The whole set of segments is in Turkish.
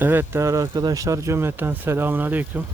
Evet değerli arkadaşlar cümleten selamun aleyküm.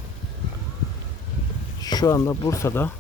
Şu anda Bursa'da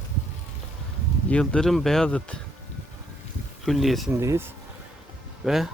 Yıldırım Beyazıt Külliyesi'ndeyiz. Ve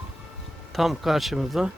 tam karşımızda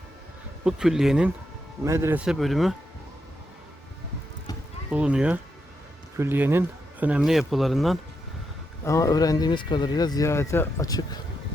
bu külliyenin medrese bölümü bulunuyor. Külliyenin önemli yapılarından. Ama öğrendiğimiz kadarıyla ziyarete açık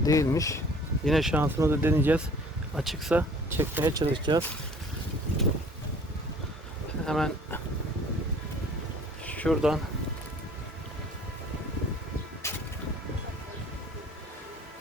değilmiş. Yine şansımızı deneyeceğiz. Açıksa çekmeye çalışacağız. Hemen şuradan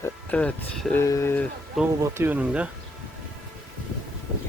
E- Evet, eee, doğu batı yönünde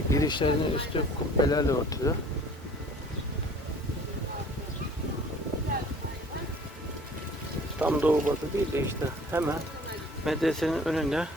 girişlerinin üstü kubbelerle örtülü. Tam doğu batı değil de işte hemen medresenin önünde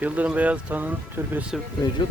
Yıldırım Beyazıt'ın türbesi mevcut.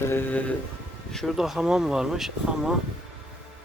Ee, şurada hamam varmış ama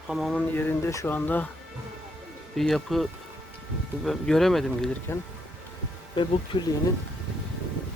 hamamın yerinde şu anda bir yapı göremedim gelirken. Ve bu külliyenin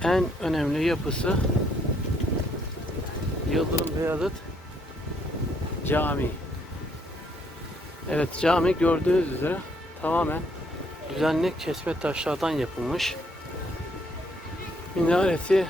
en önemli yapısı Yıldırım Beyazıt Camii. Evet cami gördüğünüz üzere tamamen düzenli kesme taşlardan yapılmış. Minaresi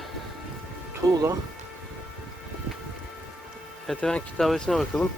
tuğla. Evet hemen kitabesine bakalım.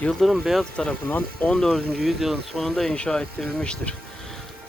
Yıldırım Beyaz tarafından 14. yüzyılın sonunda inşa ettirilmiştir.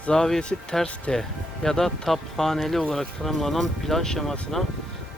Zaviyesi ters T ya da taphaneli olarak tanımlanan plan şemasına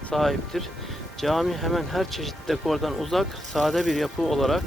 sahiptir. Cami hemen her çeşit dekordan uzak, sade bir yapı olarak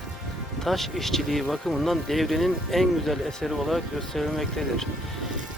taş işçiliği bakımından devrenin en güzel eseri olarak gösterilmektedir.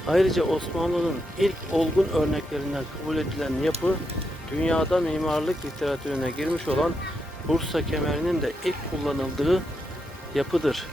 Ayrıca Osmanlı'nın ilk olgun örneklerinden kabul edilen yapı, dünyada mimarlık literatürüne girmiş olan Bursa kemerinin de ilk kullanıldığı yapıdır.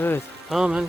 Evet, tamamen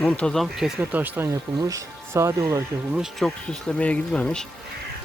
muntazam kesme taştan yapılmış, sade olarak yapılmış, çok süslemeye gidilmemiş.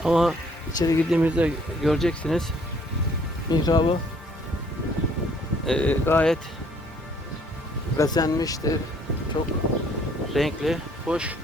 Ama içeri girdiğimizde göreceksiniz mihrabı e, gayet bezenmişti. Çok renkli, hoş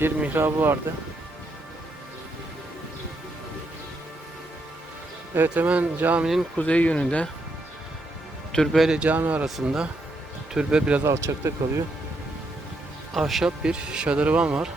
bir mihrabı vardı. Evet hemen caminin kuzey yönünde türbe ile cami arasında türbe biraz alçakta kalıyor. Ahşap bir şadırvan var.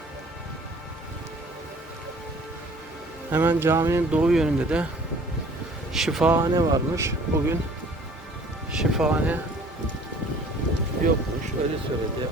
Hemen caminin doğu yönünde de şifahane varmış. Bugün şifahane yokmuş. Öyle söyledi.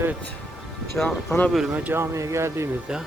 Evet. Ana bölüme camiye geldiğimizde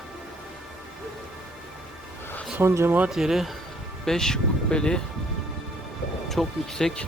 son cemaat yeri 5 kubbeli çok yüksek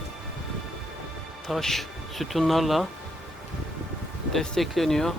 taş sütunlarla destekleniyor.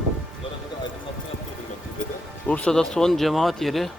Bursa'da son cemaat yeri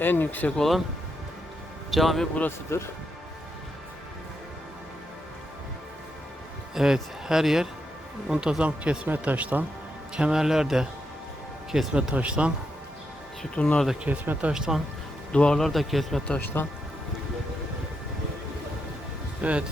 en yüksek olan cami burasıdır. Evet, her yer muntazam kesme taştan, kemerler de kesme taştan, sütunlar da kesme taştan, duvarlar da kesme taştan. Evet,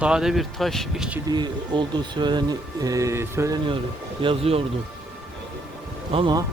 sade bir taş işçiliği olduğu söyleni, e, söyleniyor, yazıyordu. Ama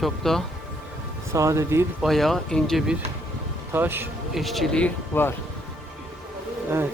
çok da sade değil, bayağı ince bir taş işçiliği var. Evet.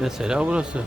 Mesela burası.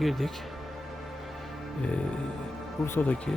Girdik. Ee, Bursa'daki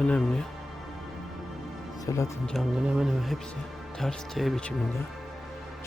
önemli Selahattin camilerin hemen hemen hepsi ters T biçiminde.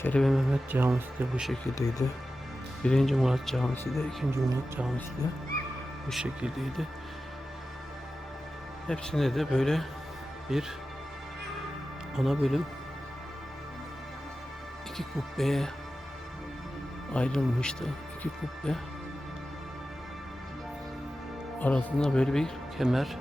Çelebi Mehmet Camisi de bu şekildeydi. Birinci Murat Camisi de, ikinci Murat Camisi de bu şekildeydi. Hepsinde de böyle bir ana bölüm iki kubbeye ayrılmıştı. İki kubbe arasında böyle bir kemer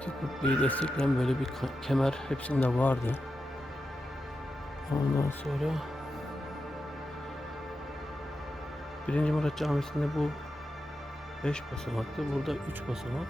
iki kutluyu destekleyen böyle bir kemer hepsinde vardı. Ondan sonra Birinci Murat Camisi'nde bu 5 basamaktı. Burada 3 basamak.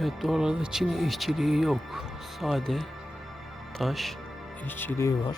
Evet doğrularda Çin işçiliği yok. Sade taş işçiliği var.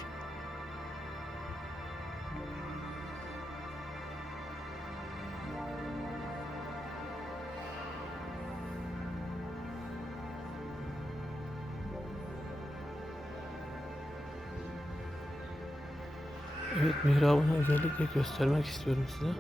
Evet mihrabını özellikle göstermek istiyorum size.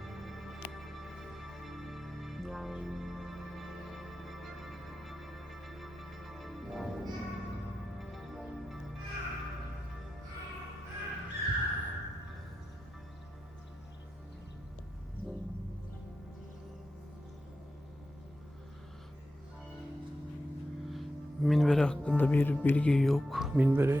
Minbere hakkında bir bilgi yok. Minbere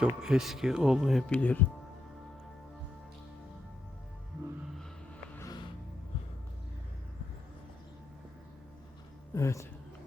çok eski olmayabilir.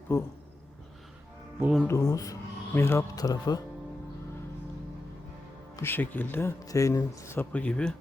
Bu bulunduğumuz mihrap tarafı bu şekilde T'nin sapı gibi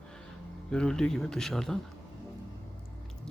görüldüğü gibi dışarıdan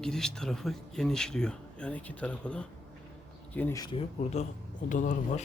giriş tarafı genişliyor. Yani iki tarafa da genişliyor. Burada odalar var.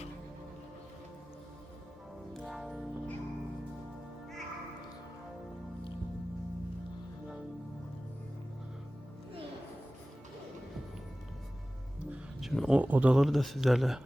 Şimdi o odaları da sizlerle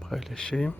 paylaşayım.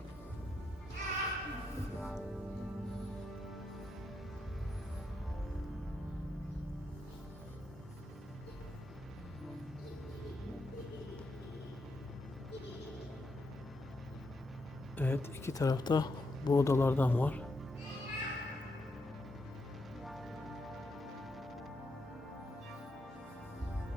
Evet, iki tarafta bu odalardan var.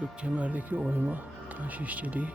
Şu kemerdeki oyma taş işçiliği.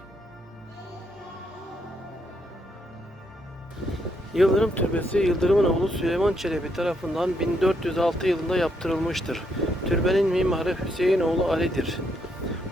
Yıldırım Türbesi Yıldırım'ın oğlu Süleyman Çelebi tarafından 1406 yılında yaptırılmıştır. Türbenin mimarı Hüseyin oğlu Ali'dir.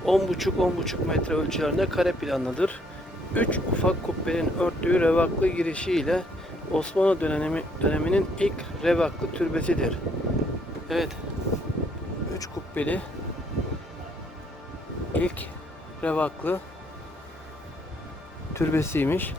10,5-10,5 metre ölçülerinde kare planlıdır. Üç ufak kubbenin örttüğü revaklı girişiyle Osmanlı dönemi, döneminin ilk revaklı türbesidir. Evet, üç kubbeli ilk revaklı türbesiymiş.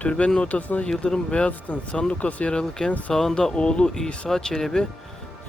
Türbenin ortasında Yıldırım Beyazıt'ın sandukası yer alırken sağında oğlu İsa Çelebi,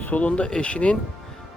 solunda eşinin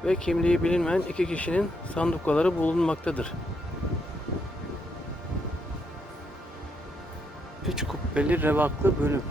ve kimliği bilinmeyen iki kişinin sandukaları bulunmaktadır. Üç kubbeli revaklı bölüm.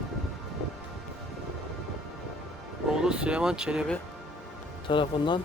Oğlu Süleyman Çelebi tarafından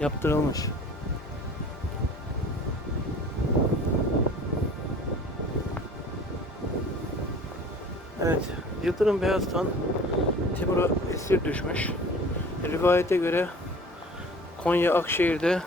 yaptırılmış. Evet, Yıldırım Beyazıt'tan Timur'a esir düşmüş. Rivayete göre Konya Akşehir'de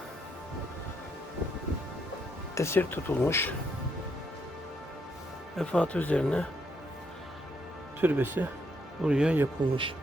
esir tutulmuş. Vefatı üzerine türbesi buraya yapılmış.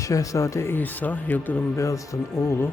Şehzade İsa Yıldırım Beyazıt'ın oğlu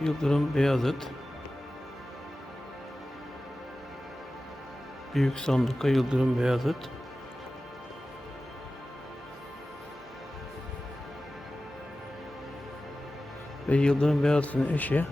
Yıldırım Beyazıt Büyük Sandıka Yıldırım Beyazıt ve Yıldırım Beyazıt'ın eşi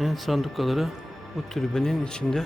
en sandukaları bu türbenin içinde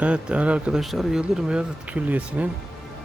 Evet değerli arkadaşlar Yıldırım Beyazıt Külliyesi'nin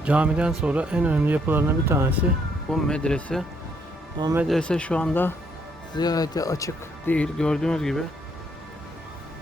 camiden sonra en önemli yapılarından bir tanesi bu medrese. O medrese şu anda ziyarete açık değil gördüğünüz gibi.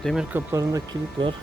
Demir kapılarında kilit var.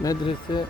Medrese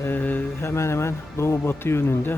Ee, hemen hemen doğu batı yönünde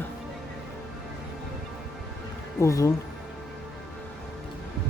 uzun.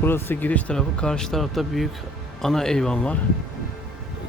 Burası giriş tarafı. Karşı tarafta büyük ana eyvan var.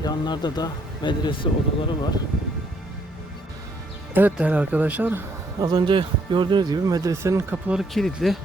Yanlarda da medrese odaları var. Evet değerli arkadaşlar. Az önce gördüğünüz gibi medresenin kapıları kilitli.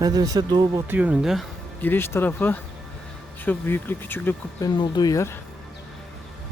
Medrese doğu batı yönünde. Giriş tarafı şu büyüklü küçüklü kubbenin olduğu yer.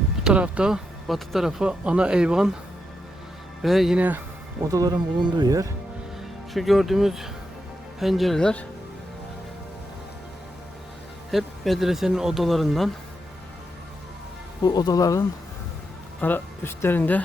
Bu tarafta batı tarafı ana eyvan ve yine odaların bulunduğu yer. Şu gördüğümüz pencereler hep medresenin odalarından. Bu odaların ara üstlerinde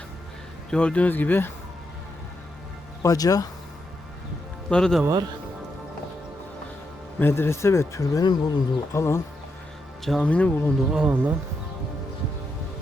gördüğünüz gibi bacaları da var. Medrese ve türbenin bulunduğu alan caminin bulunduğu alandan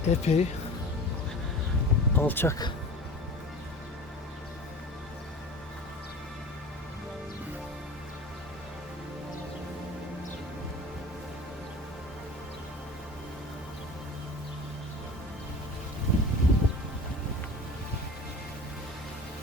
epey alçak.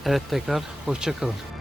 Evet tekrar hoşça kalın.